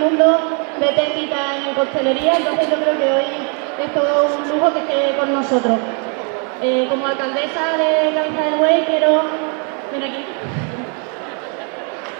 mundo de técnica en costelería, entonces yo creo que hoy es todo un lujo que esté con nosotros. Eh, como alcaldesa de Cabeza del Buey quiero... Ven aquí.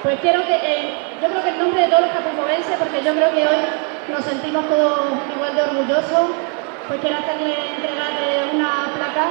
Pues quiero que, eh, yo creo que en nombre de todos los capujovenses, porque yo creo que hoy nos sentimos todos igual de orgullosos, pues quiero hacerle entrega de una placa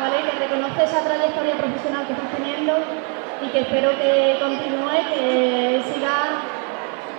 ¿vale? que reconoce esa trayectoria profesional que estás teniendo y que espero que continúe, que siga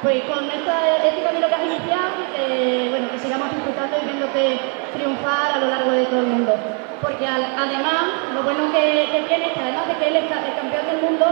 pues, con este camino que has iniciado que, bueno, que sigamos disfrutando y viéndote triunfar a lo largo de todo el mundo. Porque además, lo bueno que, tiene es que además de que él es el campeón del mundo,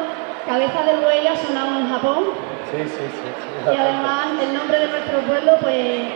cabeza del buey ha sonado en Japón. Sí, sí, sí. Y además el nombre de nuestro pueblo, pues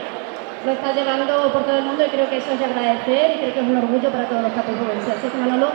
lo está llevando por todo el mundo y creo que eso es de agradecer y creo que es un orgullo para todos los capos jóvenes. Así que Manolo,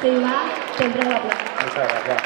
sin más, te entrego la plaza. Muchas gracias.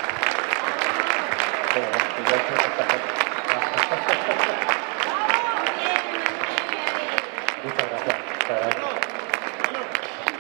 Muchas gracias.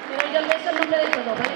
Pero yo el beso en nombre de todos, ¿vale?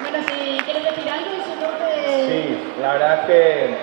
bueno, si quieres decir algo, si no te... Sí, la verdad es que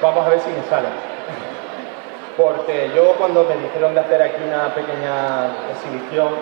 vamos a ver si me sale. Porque yo cuando me dijeron de hacer aquí una pequeña exhibición,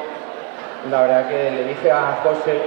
la verdad que le dije a José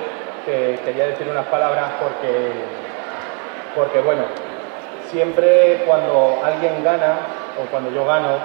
que quería decir unas palabras porque, porque bueno, siempre cuando alguien gana o cuando yo gano,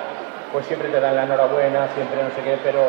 pues siempre te dan la enhorabuena, siempre no sé qué, pero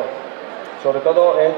sobre todo es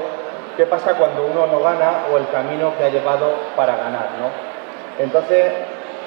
qué pasa cuando uno no gana o el camino que ha llevado para ganar, ¿no? Entonces,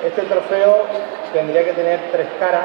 este trofeo tendría que tener tres caras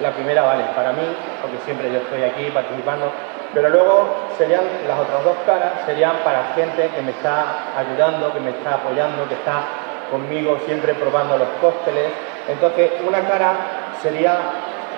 la primera vale para mí, porque siempre yo estoy aquí participando, pero luego serían las otras dos caras, serían para gente que me está ayudando, que me está apoyando, que está conmigo siempre probando los cócteles. Entonces, una cara sería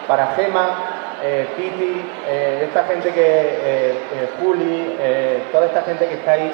para Gema, eh, Piti, eh, esta gente que, eh, eh Juli, toda esta gente que está ahí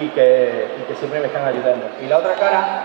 y que, siempre me están ayudando. Y la otra cara,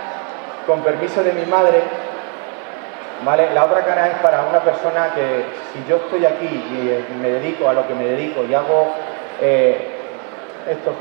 con permiso de mi madre, la otra cara es para una persona que si yo estoy aquí y me dedico a lo que me dedico y hago esto,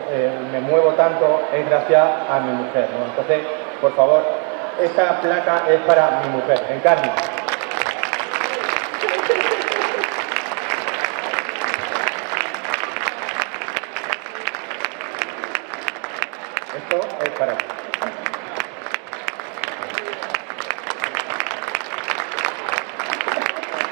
me muevo tanto, es gracias a mi mujer. Entonces, por favor, esta placa es para mi mujer, Encarni. Esto es para ti.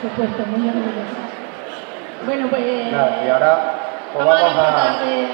supuesto, muy orgullosa. Bueno, pues... y ahora pues vamos, a... De,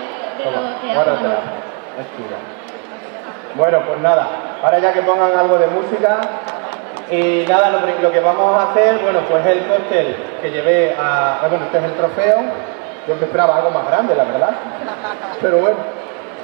bueno, pues nada, ahora ya que pongan algo de música y nada, lo, que vamos a hacer, bueno, pues el cóctel que llevé a... Bueno, este es el trofeo, yo esperaba algo más grande, la verdad, pero bueno.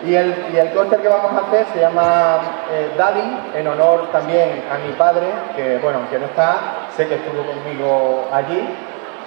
Y el, y el cóctel que vamos a hacer se llama eh, Daddy, en honor también a mi padre, que bueno, aunque no está, sé que estuvo conmigo allí,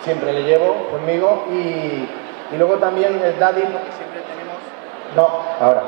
siempre le llevo conmigo. Y, luego también el Daddy, porque siempre tenemos... No, ahora.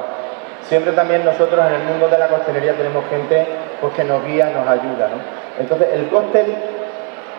Siempre también nosotros en el mundo de la costelería tenemos gente pues, que nos guía, nos ayuda. ¿no? Entonces el cóctel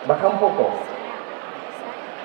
baja un poco.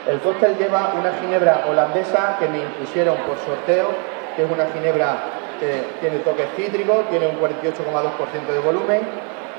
El cóctel lleva una ginebra holandesa que me impusieron por sorteo que es una ginebra que tiene toques cítricos, tiene un 48,2% de volumen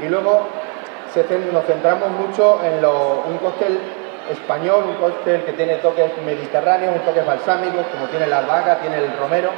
y luego nos centramos mucho en un cóctel español, un cóctel que tiene toques mediterráneos, un toques balsámicos, como tiene la albahaca, tiene el romero,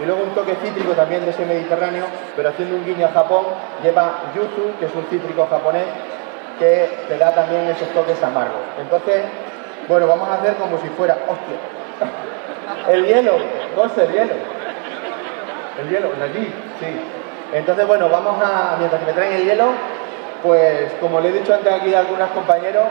y luego un toque cítrico también de ese mediterráneo, pero haciendo un guiño a Japón, lleva yuzu, que es un cítrico japonés, que te da también esos toques amargos. Entonces, bueno, vamos a hacer como si fuera, hostia, el hielo, José, el hielo. El hielo, allí, sí. Entonces, bueno, vamos a, mientras que me traen el hielo, pues como le he dicho antes aquí a algunos compañeros,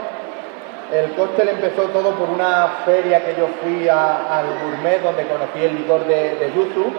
el cóctel empezó todo por una feria que yo fui al gourmet donde conocí el licor de, de yuzu,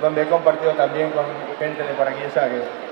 donde he compartido también con gente de por aquí, que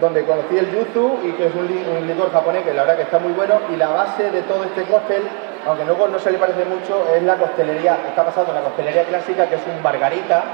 donde conocí el yuzu y que es un, licor japonés que la verdad que está muy bueno y la base de todo este cóctel, aunque luego no se le parece mucho, es la costelería, está basado en la costelería clásica que es un margarita,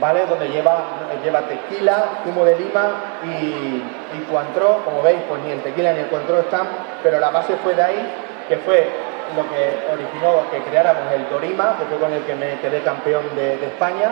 ¿vale? Donde lleva, lleva tequila, zumo de lima y, y cuantro, como veis, pues ni el tequila ni el cuantro están, pero la base fue de ahí, que fue lo que originó que creáramos el Dorima, que fue con el que me quedé campeón de, España.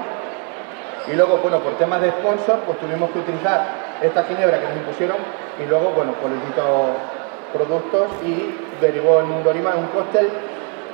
Y luego, bueno, por temas de sponsor, pues tuvimos que utilizar esta ginebra que nos impusieron y luego, bueno, por distintos productos y derivó en un Dorima, un cóctel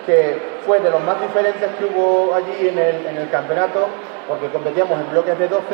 que fue de los más diferentes que hubo allí en el, en el campeonato, porque competíamos en bloques de 12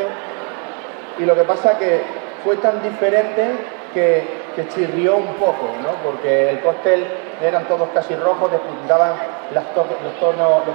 y lo que pasa que fue tan diferente que, chirrió un poco, ¿no? porque el cóctel eran todos casi rojos, despuntaban los, los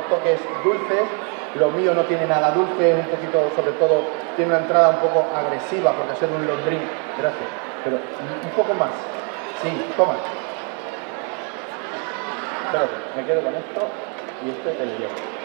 toques dulces, lo mío no tiene nada dulce, un poquito, sobre todo, tiene una entrada un poco agresiva, porque ser un londrín, gracias, pero un poco más, sí, toma. Espérate, me quedo con esto y este es el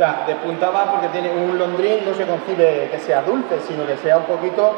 sea, despuntaba porque tiene un londrín, no se concibe que sea dulce, sino que sea un poquito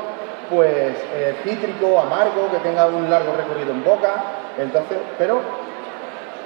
pues eh, cítrico, amargo, que tenga un largo recorrido en boca, entonces, pero,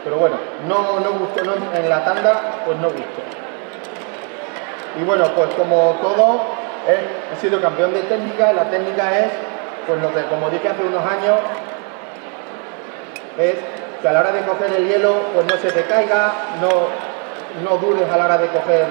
pero bueno, no, no gustó, no, en la tanda pues no gustó. Y bueno, pues como todo, he, he sido campeón de técnica, la técnica es, pues lo que como dije hace unos años, es que a la hora de coger el hielo, pues no se te caiga, no, no dudes a la hora de coger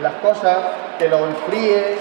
las cosas, que lo enfríes,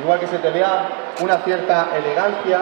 igual que se te vea una cierta elegancia.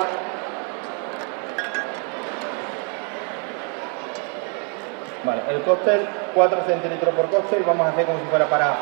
Vale, el cóctel, 4 centilitros por cóctel, vamos a hacer como si fuera para,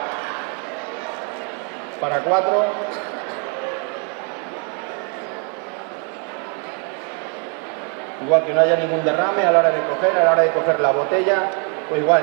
para 4. Igual que no haya ningún derrame a la hora de coger, a la hora de coger la botella, pues igual,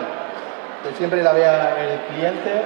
que siempre la vea el cliente.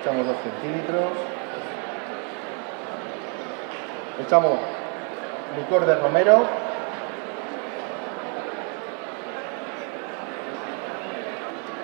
Echamos 2 centímetros, echamos licor de romero,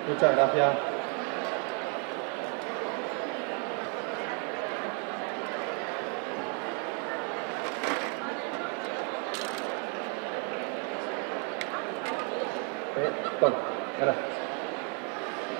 muchas gracias.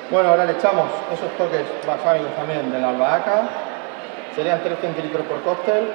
Bueno, ahora le echamos esos toques balsámicos también de la albahaca. Serían 3 centilitros por cóctel.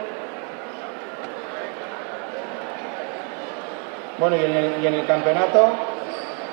Bueno, y en, el, campeonato,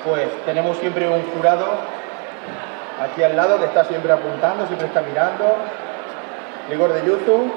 pues tenemos siempre un jurado aquí al lado que está siempre apuntando, siempre está mirando. Licor de yuzu.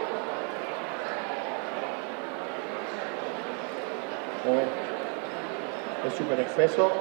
Es súper espeso.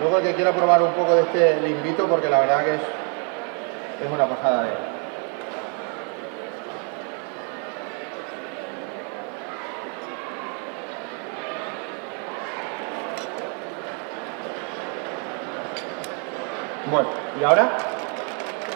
Luego el que quiera probar un poco de este le invito porque la verdad que es, es una pasada de. Bueno, y ahora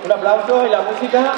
un aplauso y la música.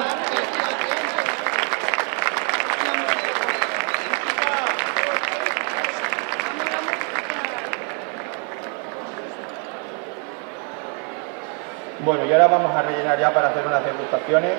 Bueno, y ahora vamos a rellenar ya para hacer unas degustaciones.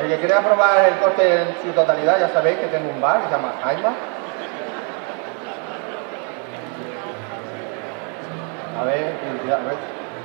El que quiera probar el corte en su totalidad, ya sabéis que tengo un bar que se llama Jaima. A ver, a ver.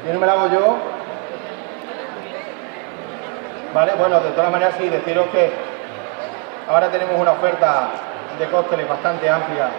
Y no me lo hago yo. Vale, bueno, de todas maneras sí, deciros que ahora tenemos una oferta de cócteles bastante amplia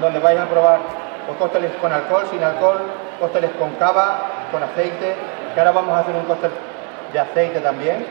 donde vais a probar los cócteles con alcohol, sin alcohol, cócteles con cava, con aceite, que ahora vamos a hacer un cóctel de aceite también.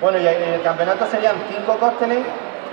Bueno, y en el campeonato serían cinco cócteles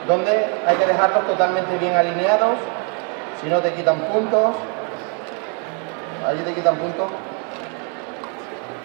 donde hay que dejarlos totalmente bien alineados, si no te quitan puntos, allí te quitan puntos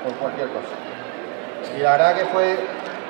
por cualquier cosa. Y la verdad que fue,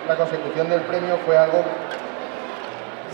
la consecución del premio fue algo,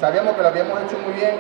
sabíamos que lo habíamos hecho muy bien,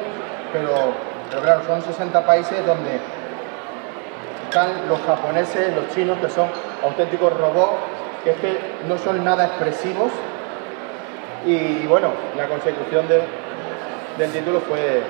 pero pero claro, son 60 países donde están los japoneses, los chinos, que son auténticos robots, que es que no son nada expresivos. Y bueno, la consecución de, del título fue...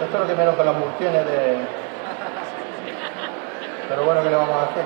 Esto es lo que menos con las multiones de... Pero bueno, ¿qué le vamos a hacer?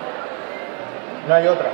No hay otra.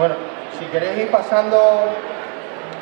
Bueno, si queréis ir pasando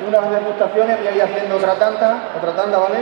unas degustaciones, voy a ir haciendo otra tanda, otra tanda, ¿vale?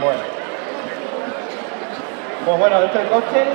Bueno. Este cóctel,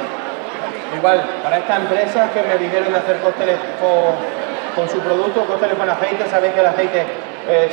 igual, para estas empresas que me dijeron hacer cócteles con, su producto, cócteles con aceite, sabéis que el aceite es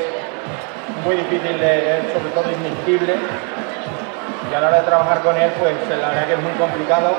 muy difícil, de, sobre todo inmiscible, y a la hora de trabajar con él, pues la verdad que es muy complicado.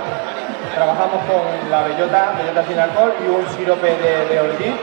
Trabajamos con la bellota, bellota sin alcohol y un sirope de, de ortiz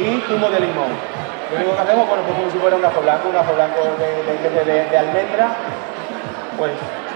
y zumo de limón. Lo único que hacemos, bueno, pues un gajo blanco, un gajo blanco de, de, de almendra, pues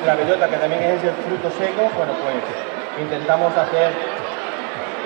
la bellota, que también es el fruto seco, bueno, pues intentamos hacer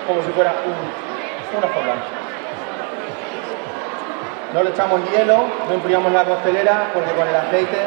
como si fuera un, una blanco. No le echamos hielo, no enfriamos la costelera, porque con el aceite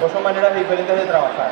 pues son maneras diferentes de trabajar.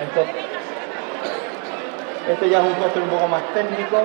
Entonces, este ya es un cóctel un poco más técnico,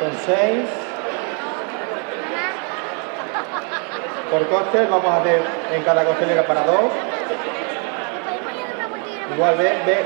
son seis. Por cóctel vamos a hacer en cada costelera para dos. Igual, ve, ve,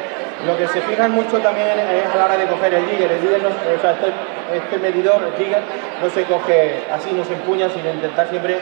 lo que se fijan mucho también es a la hora de coger el jigger. El jigger o sea, este, este, medidor, el jigger, no se coge así, no se empuña, sino intentar siempre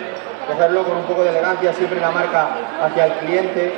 cogerlo con un poco de elegancia, siempre la marca hacia el cliente.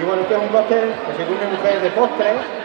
Y bueno, este es un cóctel que se come mujeres de postre,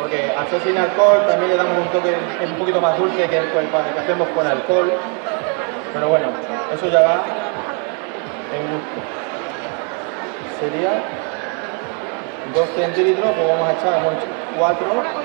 porque al ser sin alcohol también le damos un toque un poquito más dulce que el, que hacemos con alcohol. Pero bueno, eso ya va en gusto. Sería 2 centilitros, pues vamos a echar vamos a echar 4.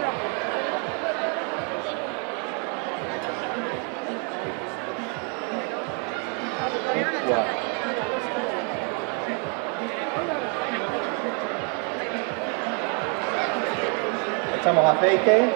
Echamos aceite.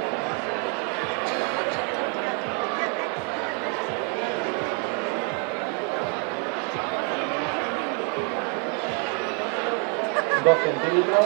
Dos centímetros.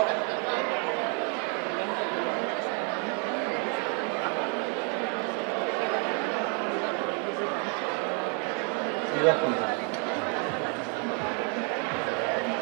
Y.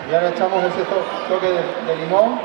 Y ahora echamos ese toque de limón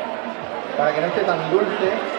para que no esté tan dulce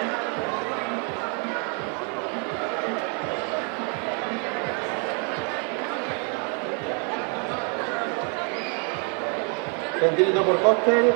centímetro por cóctel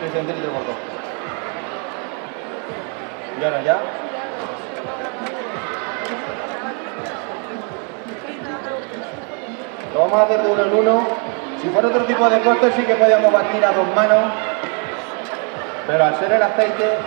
y centímetro por cóctel. Y ahora ya. Lo vamos a hacer de uno en uno. Si fuera otro tipo de cóctel sí que podíamos batir a dos manos, pero al ser el aceite,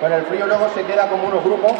con el frío luego se queda como unos grupos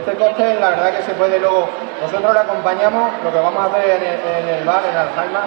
Este cóctel la verdad que se puede luego, nosotros lo acompañamos, lo que vamos a hacer en el, bar, en Alzheimer,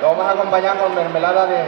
lo vamos a acompañar con mermelada de,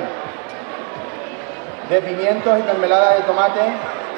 de pimientos y mermelada de tomate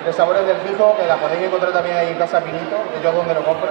de sabores del fijo, que la podéis encontrar también ahí en Casa Pinito, que yo donde lo compro.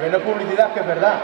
Ver, no es publicidad, que es verdad.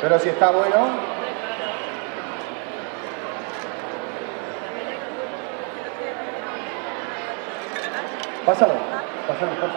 Pero si está bueno, Pásalo, pásalo, pásalo.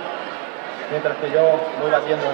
Mientras que yo voy batiendo.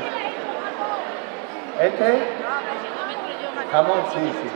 Este, jamón, sí, sí.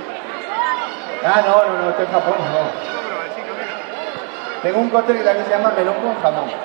Ah, no, no, no, este es Japón, no. Tengo un cóctel que también se llama melón con jamón.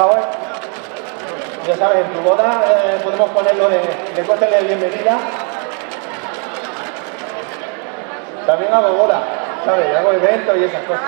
¿Sabes? Ya sabes, en tu boda eh, podemos ponerlo de, de cóctel de bienvenida. También hago boda, ¿sabes? Hago eventos y esas cosas.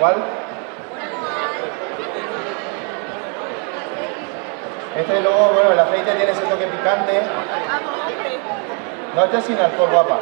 ¿Cuál? Este luego, bueno, el aceite tiene ese toque picante. No, este es sin alcohol, guapa.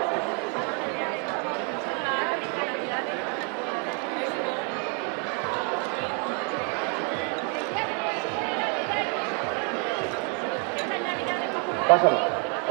Pásalo.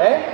¿Eh?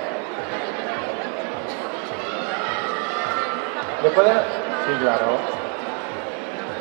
Después de... Sí, claro.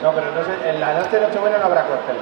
No, pero entonces en la noche de Nochebuena no habrá cóctel.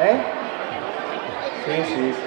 ¿Eh? Sí, sí, sí.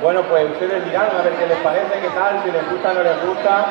Bueno, pues ustedes dirán a ver qué les parece, qué tal, si les gusta o no les gusta.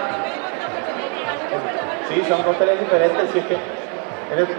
Sí, son cócteles diferentes, si es que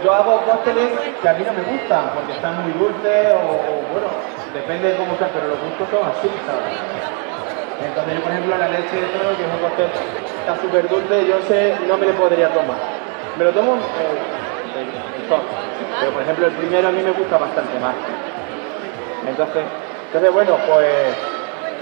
yo hago cócteles que a mí no me gustan, porque están muy dulces o, bueno, depende de cómo sean, pero los gustos son así, ¿sabes? Entonces yo, por ejemplo, la leche de toro, que es un cóctel, está súper dulce, yo sé, no me lo podría tomar. Me lo tomo eh, pero por ejemplo el primero a mí me gusta bastante más. Entonces, entonces bueno, pues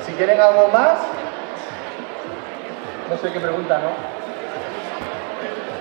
si quieren algo más, no sé qué pregunta, ¿no?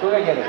¿Tú qué quieres?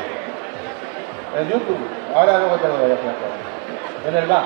El YouTube. Ahora luego te lo doy a En el bar.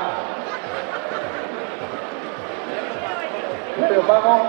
Pero vamos,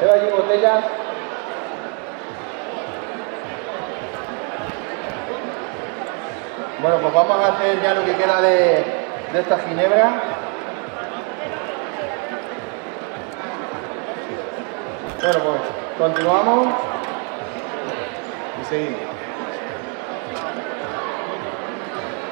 tengo allí botellas. Bueno, pues vamos a hacer ya lo que queda de, de esta ginebra. Bueno, pues continuamos y seguimos.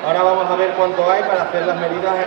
Ahora vamos a ver cuánto hay para hacer las medidas.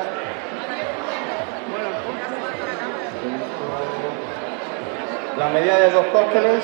La medida de dos cócteles.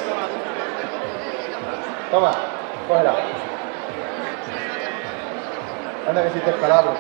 Toma, cógela. Anda que si te escalado.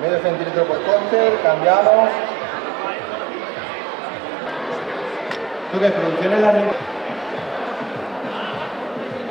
Medio centímetro por cóctel, cambiamos. ¿Tú qué? ¿Producciones la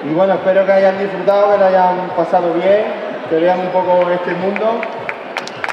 y bueno, espero que hayan disfrutado, que lo hayan pasado bien, que vean un poco este mundo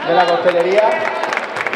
de la costelería.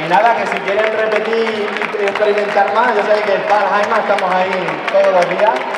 Y nada, que si quieren repetir y experimentar más, ya sabéis que en Paljaima estamos ahí todos los días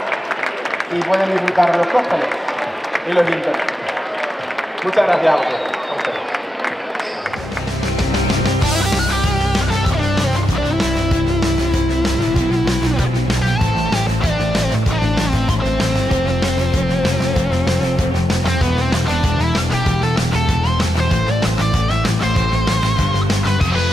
y pueden disfrutar los cócteles y los limpios. Muchas gracias a